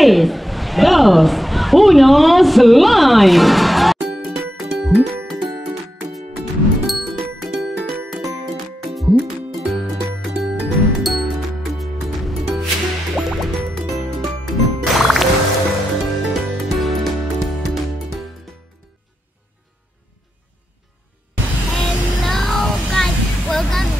3, 2, 1, slime.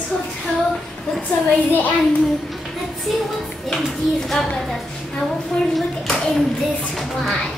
this hotel, looks amazing, and let's see what's in these gabadas. Now we're going to look in this one.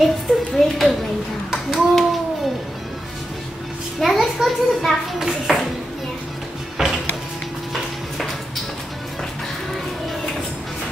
It's the breakaway now. Whoa! Now let's go to the bathroom to see. Yeah.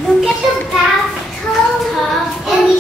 Look at the bathtub. Tub. And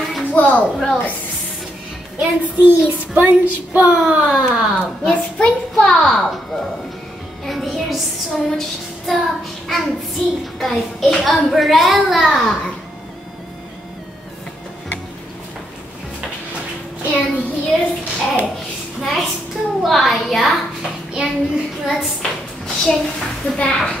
And let's shake the back.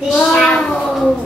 The shovel.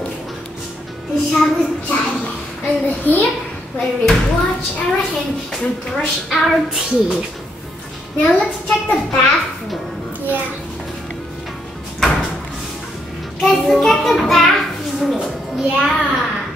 The shovel is giant. And the here, when we wash our hands and brush our teeth. Now let's check the bathroom. Yeah. Guys, Whoa. look at the bathroom. Yeah.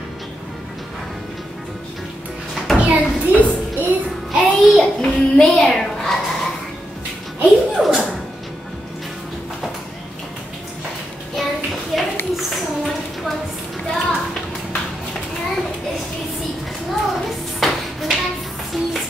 And this is a mirror. A mirror.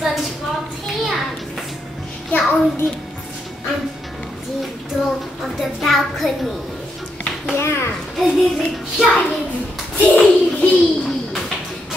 SpongeBob's hands. Yeah, on the on the door of the balcony. Yeah. And there's a giant TV.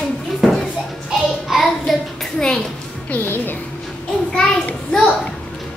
And this is a other plane. And guys, look.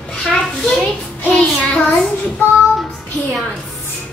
Patrick and SpongeBob's pants.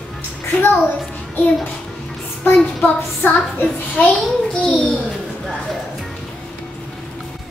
Clothes and SpongeBob's socks is hanging.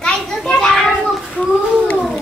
Guys, look at our pool.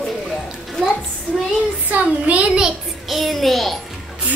Let's swim some minutes in it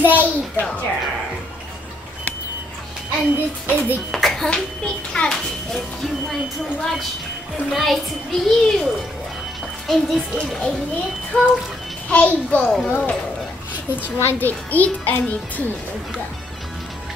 later. And this is a comfy couch if you want to watch the night view. And this is a little table if you want to eat anything.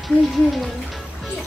Mm-hmm.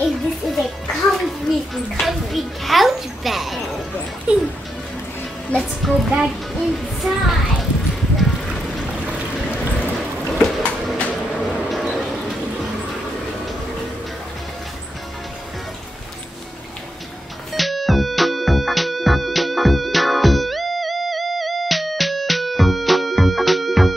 And this is a comfy, comfy couch bed. Let's go back inside.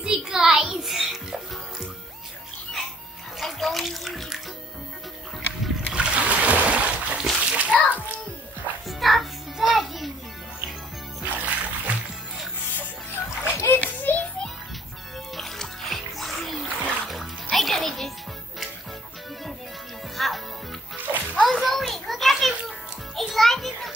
Amazing guys.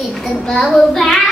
In the bubble bath.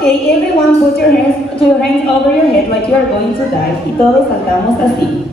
Okay, everyone put your hands, two hands over your head like you are going to die. Y todos saltamos así.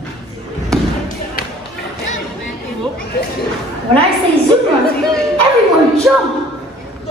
When I say zumba, everyone jump.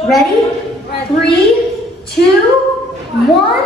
Ready? Three, two, one,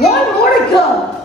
One more to go.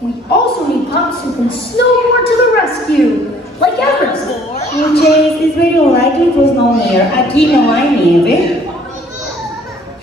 We also need Pops who can snowboard to the rescue, like Everest. Chase, it's very likely to snow here. Aquí no hay nieve.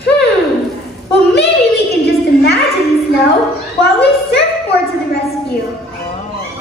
Hmm. Well, maybe we can just imagine snow while we surfboard to the rescue.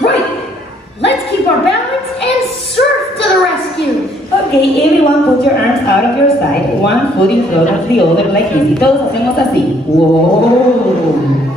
Right. Let's keep our balance and surf to the rescue. Okay, everyone put your arms out of your side, one foot in front of the other like this. Y todos hacemos así. Whoa.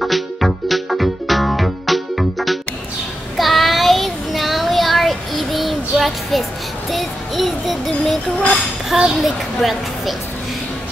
Guys, now we are eating breakfast. This is the Dominican Republic breakfast.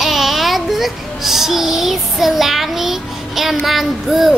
Eggs, cheese, salami, and mango.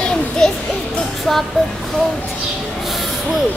And this is the tropical fruit.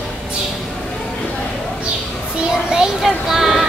See you later, guys.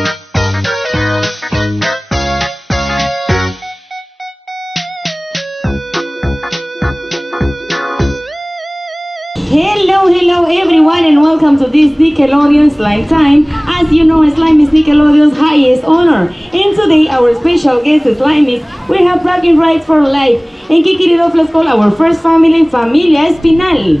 Nickelodeon Slime Time. As you know, slime is Nickelodeon's highest honor. And today our special guest slime is we have bragging rights for life. En Kikirido let's call our first family, Familia Espinal.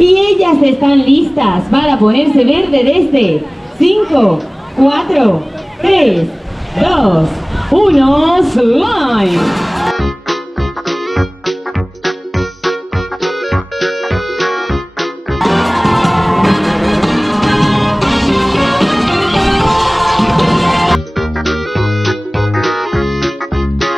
Y ellas están listas para ponerse verde desde 5, 4, 3, 2, Unions Line.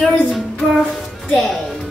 Your birthday.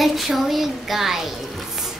Let's show you guys.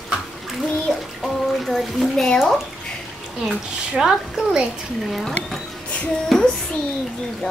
We ordered milk and chocolate milk, two cereals,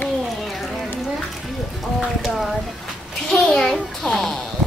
and we ordered pancakes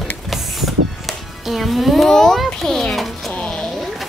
and more pancakes.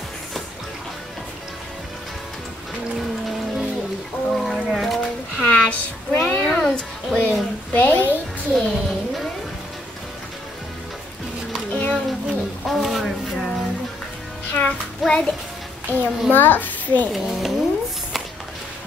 We ordered hash browns with bacon. And half bread and muffins.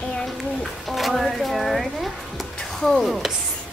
And we ordered toast.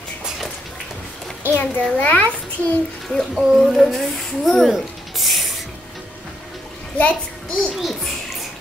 And the last thing we ordered fruit. Let's eat.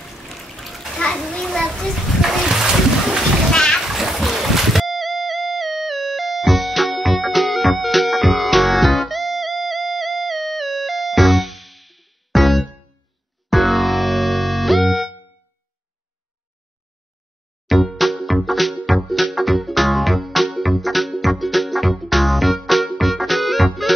Cause we love this food.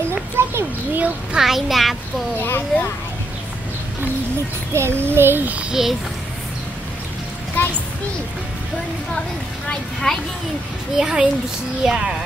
It looks like a real pineapple. It looks delicious. Guys, see, SpongeBob is hiding behind here.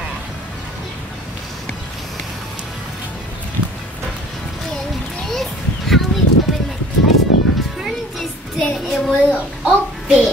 And this, how we open it. If we turn this, then it will open.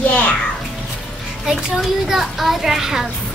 Yeah. I show you the other houses.